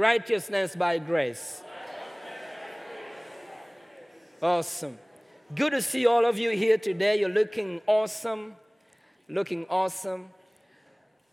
Righteousness by grace. Awesome. Good to see all of you here today. You're looking awesome. Looking awesome.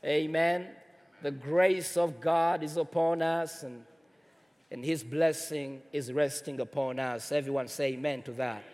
Amen. The grace of God is upon us and, and His blessing is resting upon us. Everyone say amen to that.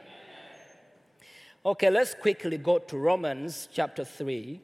Okay, let's quickly go to Romans chapter 3.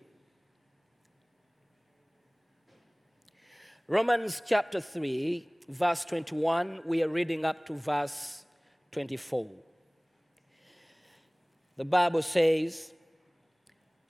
Romans chapter 3, verse 21, we are reading up to verse 24. The Bible says,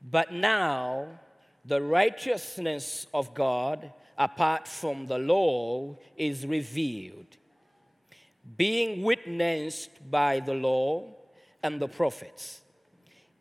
But now the righteousness of God apart from the law is revealed, being witnessed by the law and the prophets,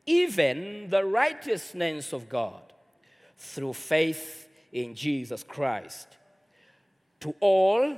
even the righteousness of God through faith in Jesus Christ to all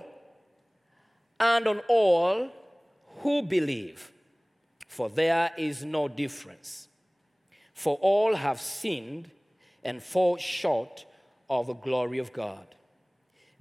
and on all who believe, for there is no difference. For all have sinned and fall short of the glory of God.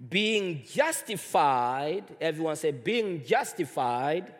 Being justified, everyone say, being justified,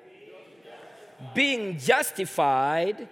being justified,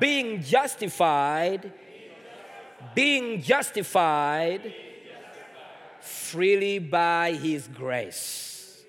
being justified, being justified freely by His grace.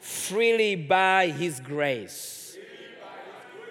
Freely by His grace.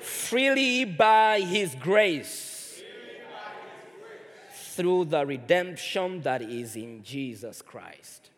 Freely by His grace. Through the redemption that is in Jesus Christ.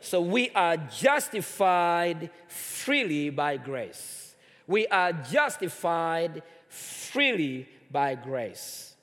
So we are justified freely by grace. We are justified freely by grace.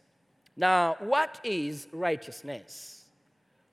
Now, what is righteousness?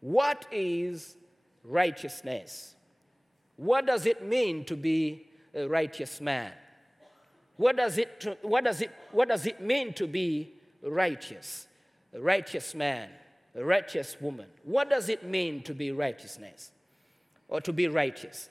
What is righteousness? What does it mean to be a righteous man? What does it, what does it, what does it mean to be righteous? A righteous man, a righteous woman. What does it mean to be righteousness or to be righteous?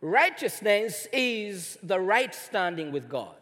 Righteousness is the right standing with God.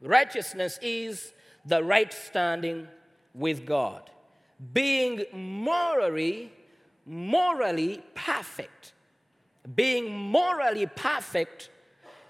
Righteousness is the right standing with God. Being morally, morally perfect. Being morally perfect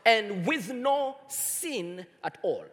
and with no sin at all.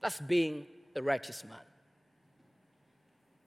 That's being a righteous man.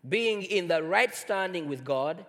Being in the right standing with God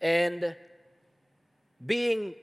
and being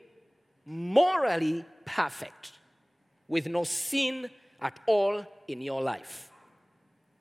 morally perfect with no sin at all in your life.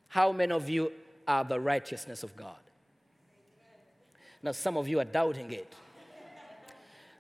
How many of you are the righteousness of God? Now, some of you are doubting it.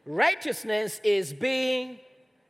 Righteousness is being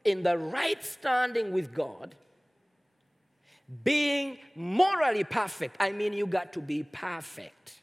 in the right standing with God, being morally perfect. I mean, you got to be perfect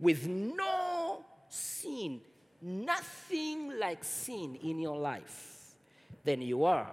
with no sin, nothing like sin in your life, then you are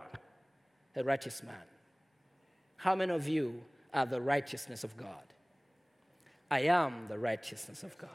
a righteous man. How many of you are the righteousness of God? I am the righteousness of God.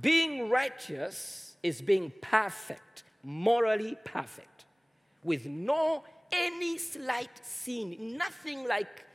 being righteous is being perfect, morally perfect, with no any slight sin, nothing like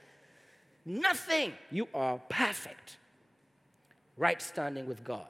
Nothing. You are perfect. Right standing with God.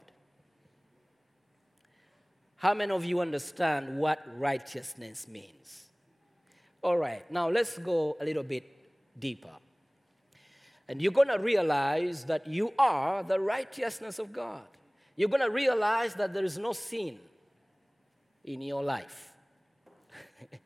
How many of you understand what righteousness means? All right, now let's go a little bit deeper. And you're going to realize that you are the righteousness of God. You're going to realize that there is no sin in your life.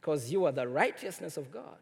Because you are the righteousness of God.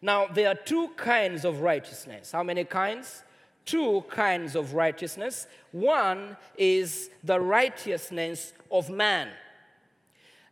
Now, there are two kinds of righteousness. How many kinds? Two kinds of righteousness. One is the righteousness of man,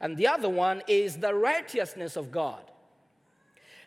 and the other one is the righteousness of God.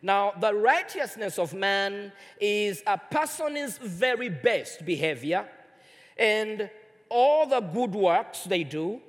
Now, the righteousness of man is a person's very best behavior and all the good works they do,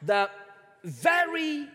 the very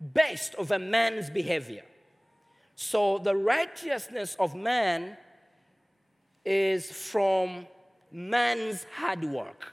best of a man's behavior. So, the righteousness of man is from man's hard work.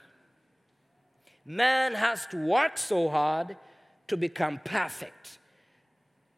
Man has to work so hard to become perfect,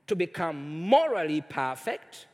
to become morally perfect,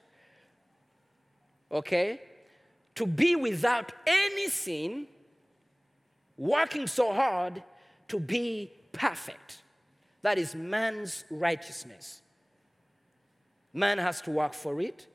okay? To be without any sin, working so hard to be perfect. That is man's righteousness. Man has to work for it,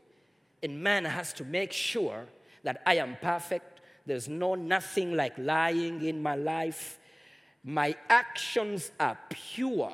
and man has to make sure that I am perfect. There's no nothing like lying in my life. My actions are pure.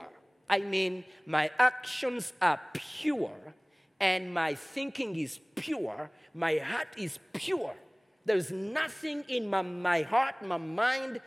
I mean, my actions are pure, and my thinking is pure. My heart is pure. There's nothing in my, my heart, my mind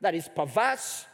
that is perverse.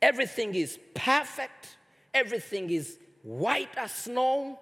Everything is perfect. Everything is white as snow.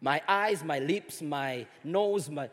My eyes, my lips, my nose, my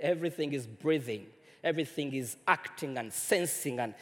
everything is breathing. Everything is acting and sensing and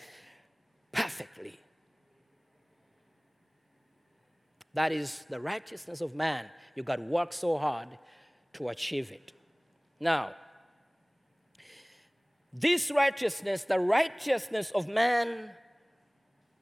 perfectly. That is the righteousness of man. You got to work so hard to achieve it. Now, this righteousness, the righteousness of man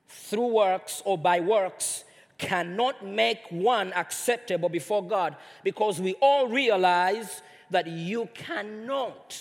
through works or by works, cannot make one acceptable before God because we all realize that you cannot,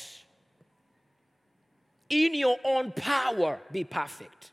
in your own power, be perfect.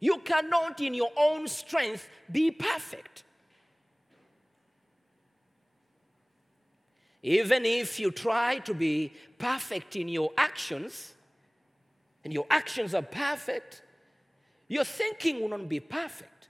You cannot, in your own strength, be perfect. Even if you try to be perfect in your actions, and your actions are perfect, your thinking will not be perfect.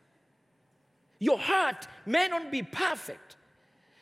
Your heart may not be perfect.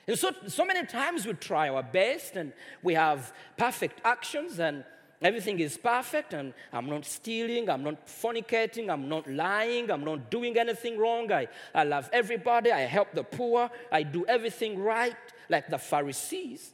And so, so many times we try our best and we have perfect actions and everything is perfect and I'm not stealing, I'm not fornicating, I'm not lying, I'm not doing anything wrong. I, I love everybody, I help the poor, I do everything right, like the Pharisees.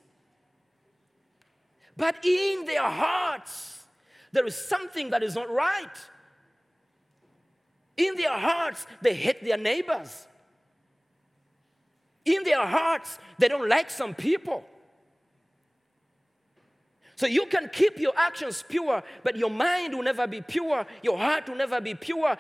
But in their hearts, there is something that is not right. In their hearts, they hate their neighbors. In their hearts, they don't like some people. So you can keep your actions pure, but your mind will never be pure, your heart will never be pure.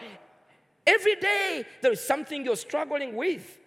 Every day, there is something you're struggling with.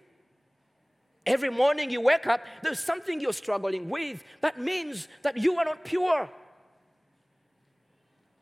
Every morning you wake up, there's something you're struggling with. That means that you are not pure.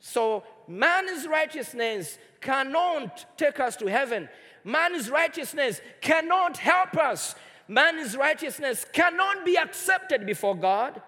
So, man's righteousness cannot take us to heaven. Man's righteousness cannot help us. Man's righteousness cannot be accepted before God.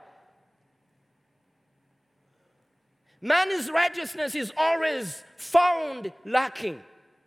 Man's righteousness is always found lacking,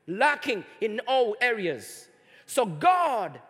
lacking in all areas. So, God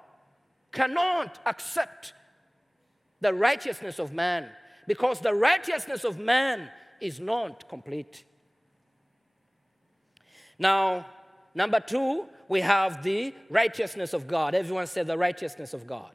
cannot accept the righteousness of man because the righteousness of man is not complete. Now, number two, we have the righteousness of God. Everyone said the righteousness of God.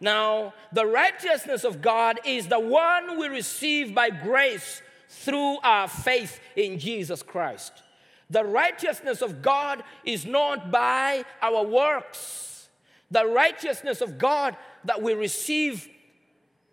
Now, the righteousness of God is the one we receive by grace through our faith in Jesus Christ. The righteousness of God is not by our works. The righteousness of God that we receive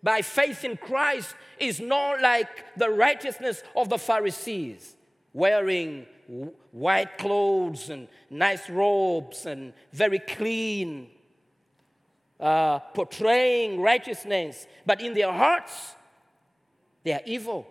by faith in Christ is not like the righteousness of the Pharisees, wearing white clothes and nice robes and very clean, uh, portraying righteousness, but in their hearts, they are evil.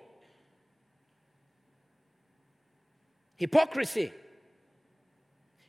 Hypocrisy.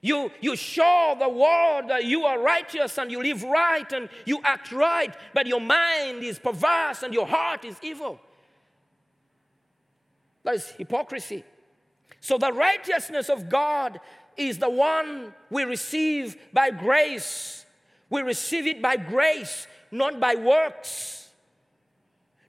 You, you show the world that you are righteous and you live right and you act right, but your mind is perverse and your heart is evil. That is hypocrisy. So the righteousness of God is the one we receive by grace. We receive it by grace, not by works,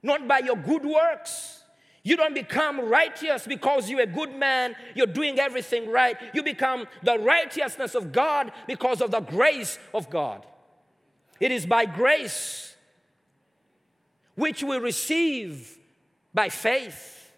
not by your good works. You don't become righteous because you're a good man, you're doing everything right. You become the righteousness of God because of the grace of God. It is by grace which we receive by faith.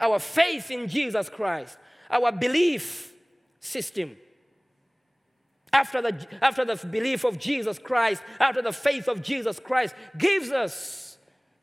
Our faith in Jesus Christ, our belief system. After the, after the belief of Jesus Christ, after the faith of Jesus Christ, gives us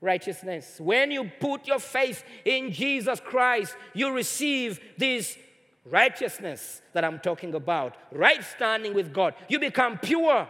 righteousness. When you put your faith in Jesus Christ, you receive this righteousness that I'm talking about, right standing with God. You become pure.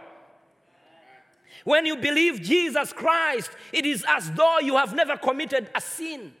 When you believe Jesus Christ, it is as though you have never committed a sin.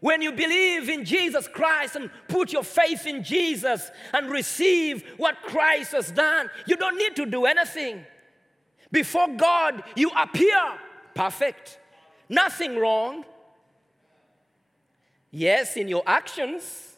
When you believe in Jesus Christ and put your faith in Jesus and receive what Christ has done, you don't need to do anything. Before God, you appear perfect, nothing wrong. Yes, in your actions,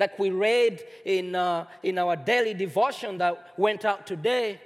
like we read in, uh, in our daily devotion that went out today,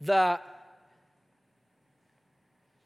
the,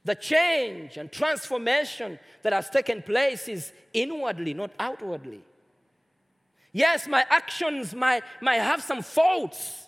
the change and transformation that has taken place is inwardly, not outwardly. Yes, my actions might, might have some faults.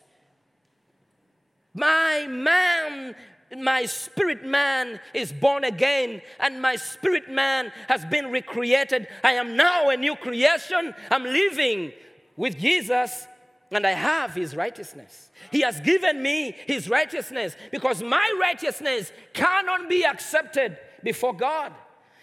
My man, my spirit man is born again, and my spirit man has been recreated. I am now a new creation. I'm living with Jesus, and I have his righteousness. He has given me his righteousness because my righteousness cannot be accepted before God.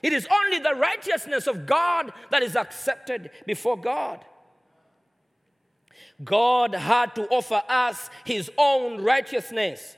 It is only the righteousness of God that is accepted before God. God had to offer us his own righteousness,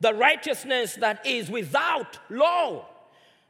the righteousness that is without law,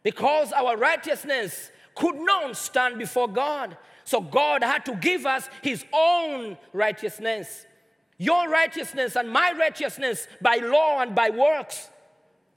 because our righteousness could not stand before God. So God had to give us his own righteousness. Your righteousness and my righteousness by law and by works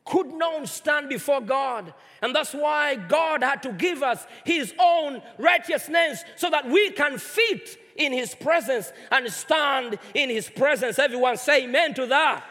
could not stand before God. And that's why God had to give us His own righteousness so that we can fit in His presence and stand in His presence. Everyone say amen to that.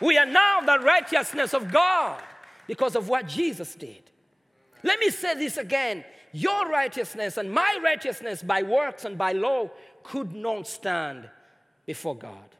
We are now the righteousness of God because of what Jesus did. Let me say this again. Your righteousness and my righteousness by works and by law could not stand before God.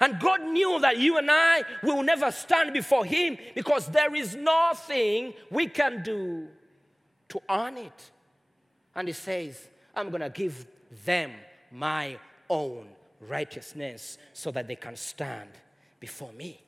And God knew that you and I will never stand before Him because there is nothing we can do to earn it. And He says, I'm going to give them my own righteousness so that they can stand before me.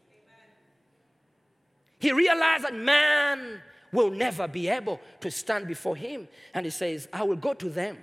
He realized that man will never be able to stand before Him. And He says, I will go to them.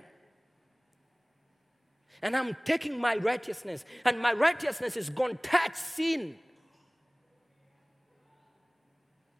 And I'm taking my righteousness, and my righteousness is going to touch sin.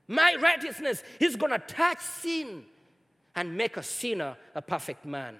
My righteousness is going to touch sin and make a sinner a perfect man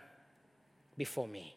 before me.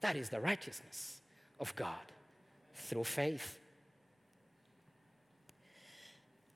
That is the righteousness of God through faith.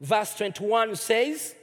Verse 21 says,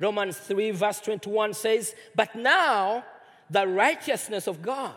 Romans 3, verse 21 says, But now the righteousness of God,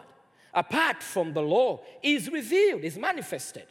apart from the law, is revealed, is manifested.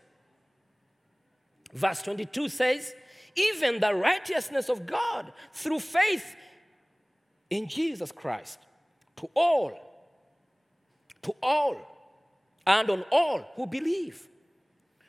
Verse 22 says, Even the righteousness of God through faith in Jesus Christ to all, to all, and on all who believe.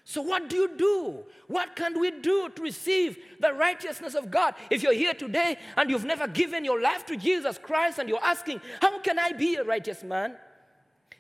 So, what do you do? What can we do to receive the righteousness of God? If you're here today and you've never given your life to Jesus Christ and you're asking, How can I be a righteous man?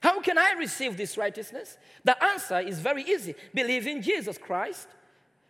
How can I receive this righteousness? The answer is very easy believe in Jesus Christ.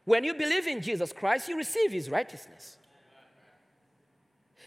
When you believe in Jesus Christ, you receive his righteousness.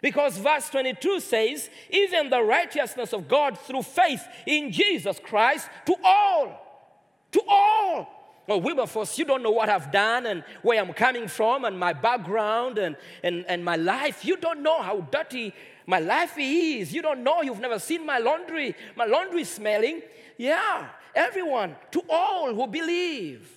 Because verse 22 says, Even the righteousness of God through faith in Jesus Christ to all, to all Oh, Wilberforce, you don't know what I've done and where I'm coming from and my background and, and, and my life. You don't know how dirty my life is. You don't know. You've never seen my laundry. My laundry smelling. Yeah, everyone, to all who believe,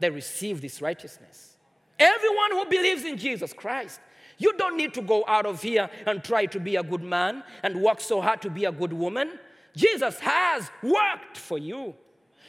they receive this righteousness. Everyone who believes in Jesus Christ. You don't need to go out of here and try to be a good man and work so hard to be a good woman. Jesus has worked for you.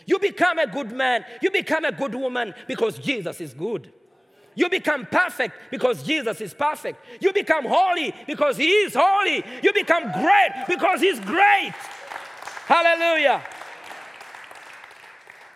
You become a good man. You become a good woman because Jesus is good. You become perfect because Jesus is perfect. You become holy because He is holy. You become great because He's great. Hallelujah.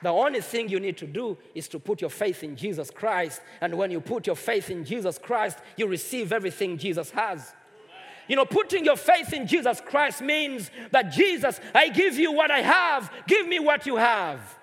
The only thing you need to do is to put your faith in Jesus Christ. And when you put your faith in Jesus Christ, you receive everything Jesus has. You know, putting your faith in Jesus Christ means that Jesus, I give you what I have, give me what you have.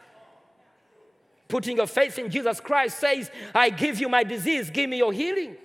Putting your faith in Jesus Christ says, I give you my disease, give me your healing.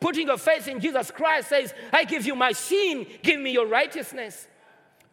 Putting your faith in Jesus Christ says, I give you my sin, give me your righteousness.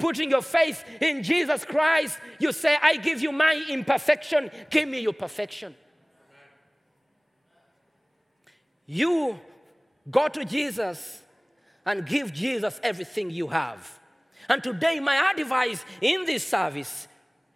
Putting your faith in Jesus Christ, you say, I give you my imperfection, give me your perfection. You go to Jesus and give Jesus everything you have. And today, my advice in this service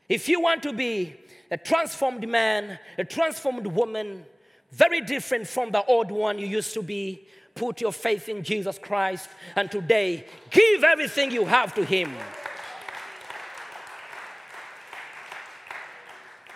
if you want to be a transformed man, a transformed woman, very different from the old one you used to be, put your faith in Jesus Christ. And today, give everything you have to Him.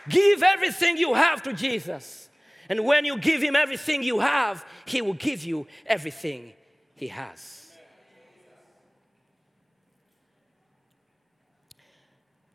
Give everything you have to Jesus. And when you give Him everything you have, He will give you everything He has.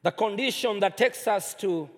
The condition that takes us to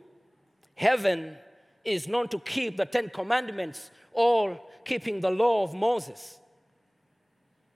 heaven is known to keep the Ten Commandments or keeping the law of Moses.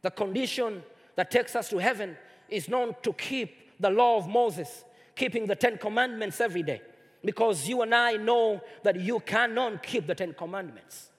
The condition that takes us to heaven is known to keep the law of Moses, keeping the Ten Commandments every day. Because you and I know that you cannot keep the Ten Commandments.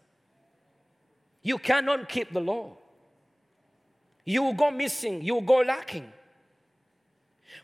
You cannot keep the law. You will go missing, you will go lacking.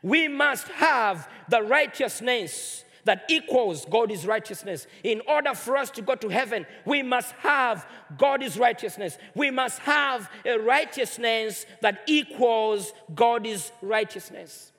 We must have the righteousness that equals God's righteousness. In order for us to go to heaven, we must have God's righteousness. We must have a righteousness that equals God's righteousness.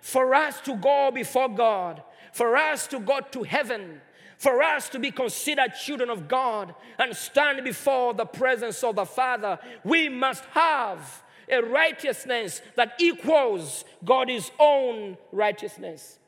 For us to go before God, for us to go to heaven, for us to be considered children of God and stand before the presence of the Father, we must have a righteousness that equals God's own righteousness.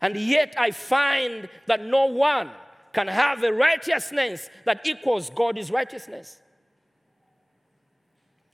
And yet I find that no one can have a righteousness that equals God's righteousness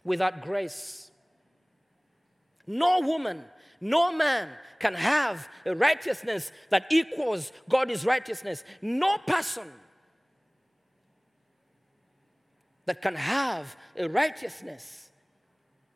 without grace. No woman, no man can have a righteousness that equals God's righteousness. No person that can have a righteousness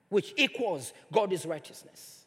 which equals God's righteousness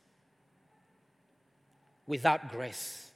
without grace.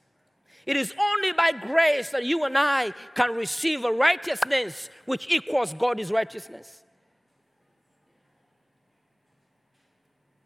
It is only by grace that you and I can receive a righteousness which equals God's righteousness.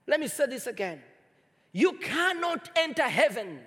Let me say this again. You cannot enter heaven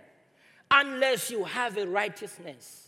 unless you have a righteousness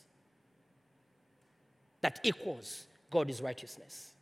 that equals God's righteousness.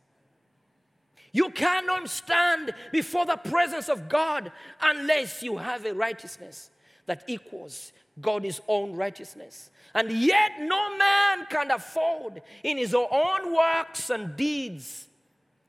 You cannot stand before the presence of God unless you have a righteousness that equals God's own righteousness. And yet, no man can afford in his own works and deeds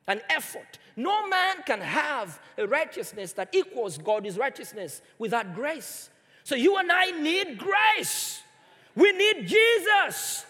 and effort. No man can have a righteousness that equals God's righteousness without grace. So, you and I need grace. We need Jesus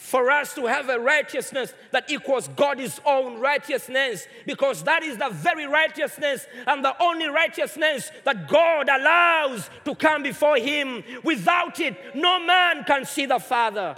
for us to have a righteousness that equals God's own righteousness, because that is the very righteousness and the only righteousness that God allows to come before Him. Without it, no man can see the Father.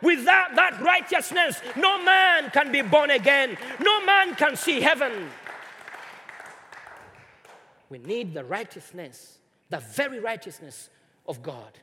Without that righteousness, no man can be born again, no man can see heaven. We need the righteousness, the very righteousness of God.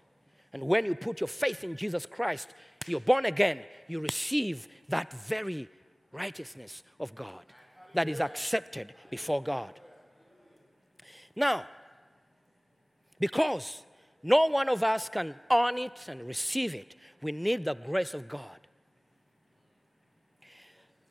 And when you put your faith in Jesus Christ, you're born again, you receive that very righteousness of God that is accepted before God. Now, because no one of us can earn it and receive it, we need the grace of God.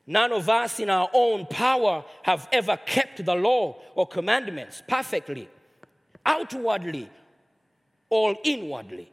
None of us in our own power have ever kept the law or commandments perfectly, outwardly or inwardly.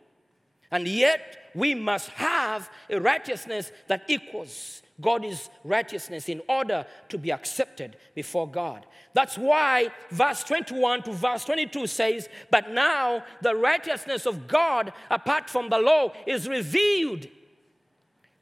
And yet, we must have a righteousness that equals God's righteousness in order to be accepted before God. That's why verse 21 to verse 22 says, But now the righteousness of God apart from the law is revealed.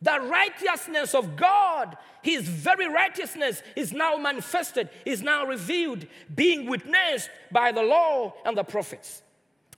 The righteousness of God, His very righteousness, is now manifested, is now revealed, being witnessed by the law and the prophets.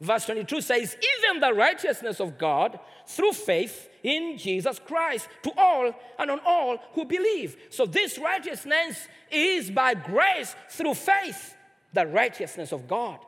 Verse 22 says, Even the righteousness of God through faith in Jesus Christ to all and on all who believe. So, this righteousness is by grace through faith, the righteousness of God.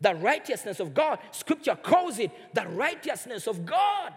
The righteousness of God. Scripture calls it the righteousness of God.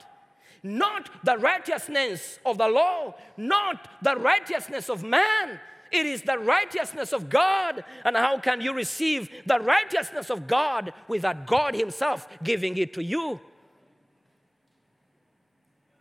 Not the righteousness of the law, not the righteousness of man. It is the righteousness of God. And how can you receive the righteousness of God without God Himself giving it to you?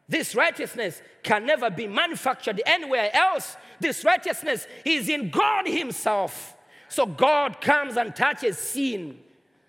This righteousness can never be manufactured anywhere else. This righteousness is in God Himself. So God comes and touches sin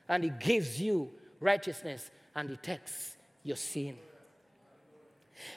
and He gives you righteousness and He takes your sin.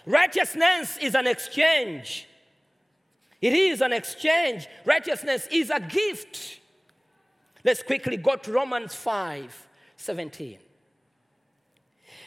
Righteousness is an exchange. It is an exchange. Righteousness is a gift. Let's quickly go to Romans 5 17.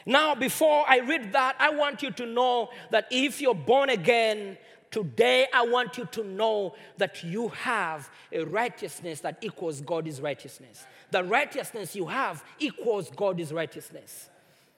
Now, before I read that, I want you to know that if you're born again, today I want you to know that you have a righteousness that equals God's righteousness. The righteousness you have equals God's righteousness.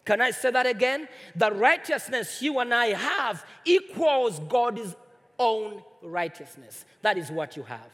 Can I say that again? The righteousness you and I have equals God's own righteousness. That is what you have.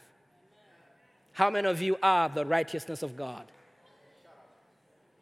How many of you are the righteousness of God?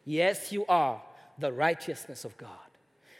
Yes, you are the righteousness of God.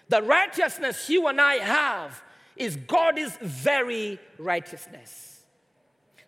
The righteousness you and I have is God's very righteousness.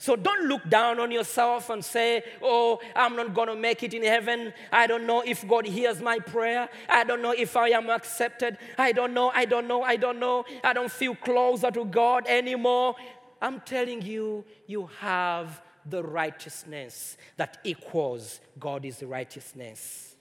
So don't look down on yourself and say, Oh, I'm not going to make it in heaven. I don't know if God hears my prayer. I don't know if I am accepted. I don't know, I don't know, I don't know. I don't feel closer to God anymore. I'm telling you, you have the righteousness that equals God's righteousness.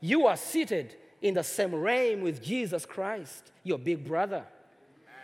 You are seated in the same realm with Jesus Christ, your big brother.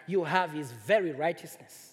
You have his very righteousness.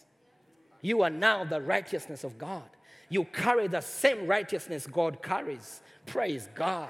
You are now the righteousness of God. You carry the same righteousness God carries. Praise God.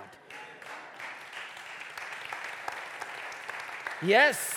Yes.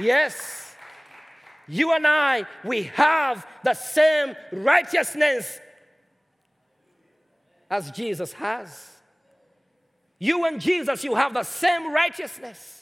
Yes. You and I, we have the same righteousness as Jesus has. You and Jesus, you have the same righteousness.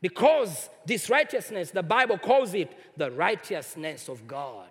Because this righteousness, the Bible calls it the righteousness of God,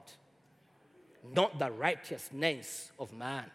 not the righteousness of man.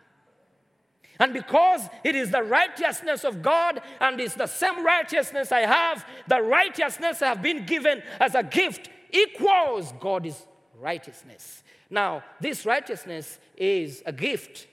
And because it is the righteousness of God and it's the same righteousness I have, the righteousness I have been given as a gift equals God's righteousness. Now, this righteousness is a gift.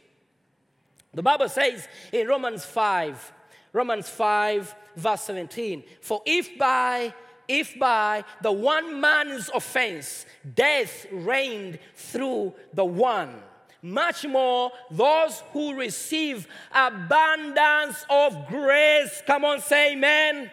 The Bible says in Romans 5, Romans 5, verse 17, for if by if by the one man's offense death reigned through the one, much more those who receive abundance of grace. Come on, say amen.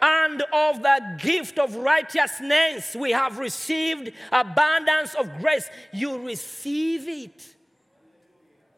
And of the gift of righteousness, we have received abundance of grace. You receive it.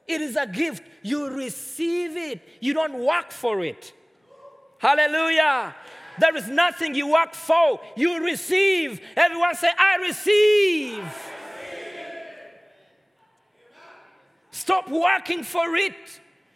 It is a gift. You receive it. You don't work for it. Hallelujah. There is nothing you work for. You receive. Everyone say, I receive. Stop working for it.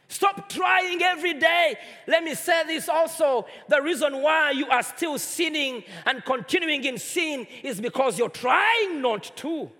Stop trying every day. Let me say this also. The reason why you are still sinning and continuing in sin is because you're trying not to.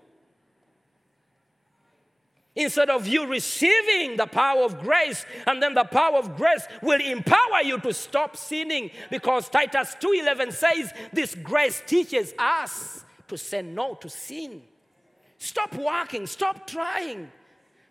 Instead of you receiving the power of grace, and then the power of grace will empower you to stop sinning because Titus 2:11 says this grace teaches us to say no to sin. Stop working, stop trying.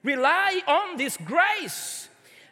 Rely on this grace.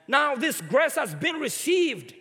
Now, this grace has been received,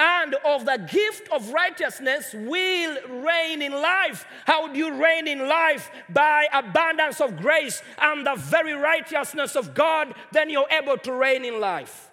and of the gift of righteousness will reign in life. How do you reign in life? By abundance of grace and the very righteousness of God, then you're able to reign in life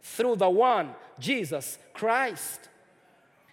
through the one Jesus Christ.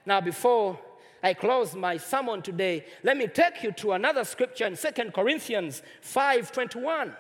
Now, before I close my sermon today, let me take you to another scripture in 2 Corinthians 5:21. Five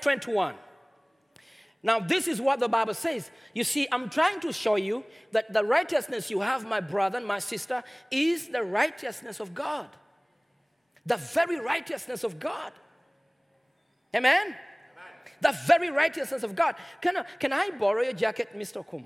twenty-one. Now, this is what the Bible says. You see, I'm trying to show you that the righteousness you have, my brother and my sister, is the righteousness of God. The very righteousness of God. Amen? The very righteousness of God. Can I, can I borrow your jacket, Mr. Kum?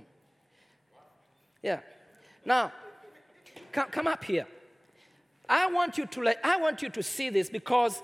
Yeah. Now, come, come up here. I want you to let, I want you to see this because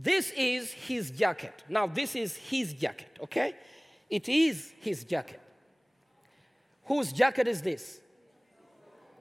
this is his jacket. Now, this is his jacket, okay? It is his jacket. Whose jacket is this?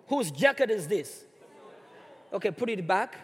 Whose jacket is this? Okay, put it back.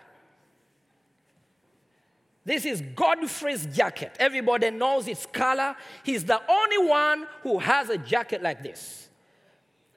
This is Godfrey's jacket. Everybody knows its color. He's the only one who has a jacket like this.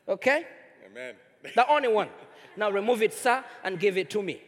Okay? Amen. The only one. Now remove it, sir, and give it to me.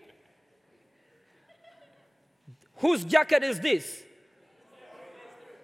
Whose jacket is this?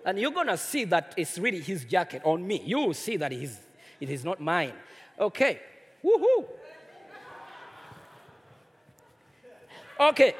And you're gonna see that it's really his jacket on me. You will see that it is, it is not mine. Okay. Woohoo. Okay.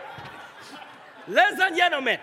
Ladies and gentlemen,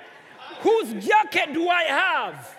whose jacket do I have?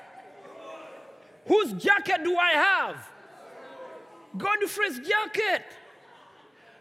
Whose jacket do I have? Godfrey's jacket.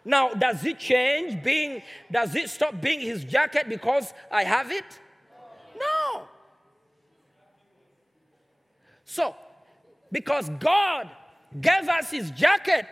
Now, does it change being, does it stop being his jacket because I have it? No. So, because God gave us his jacket,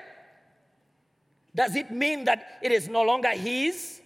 does it mean that it is no longer his?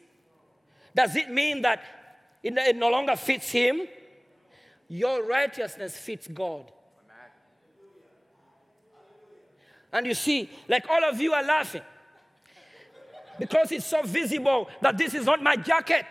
Does it mean that it no longer fits him? Your righteousness fits God. And you see, like all of you are laughing because it's so visible that this is not my jacket.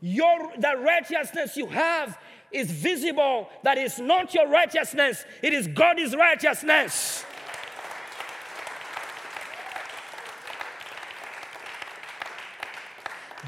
Your the righteousness you have is visible that is not your righteousness, it is God's righteousness.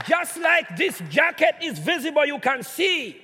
Just like this jacket is visible, you can see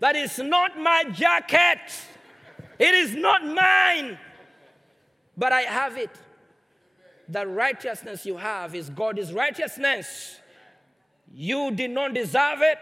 that it's not my jacket. It is not mine, but I have it. The righteousness you have is God's righteousness. You did not deserve it.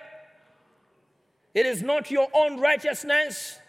It is not your own righteousness.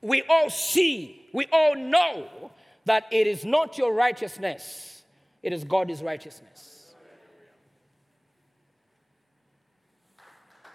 We all see, we all know that it is not your righteousness, it is God's righteousness.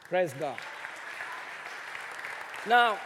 Praise God. Now,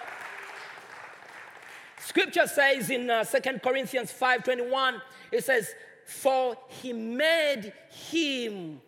scripture says in uh, 2 Corinthians 5:21, it says, For he made him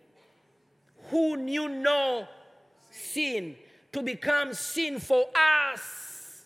who knew no sin to become sin for us,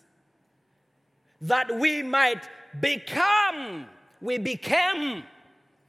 that we might become, we became,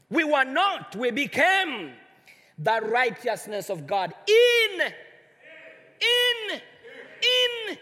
we were not, we became the righteousness of God in, in, in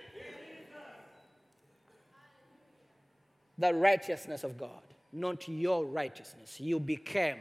the righteousness of God, not your righteousness. You became,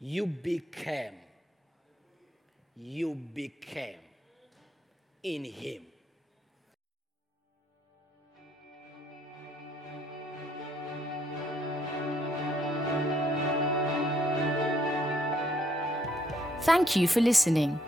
you became, you became in Him. Thank you for listening.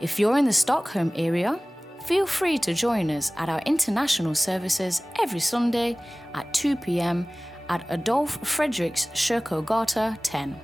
If you're in the Stockholm area, feel free to join us at our international services every Sunday at 2 pm at Adolf Fredriks Kyrkogata 10.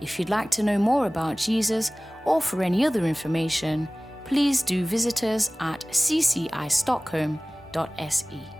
If you'd like to know more about Jesus or for any other information, please do visit us at ccistockholm.se.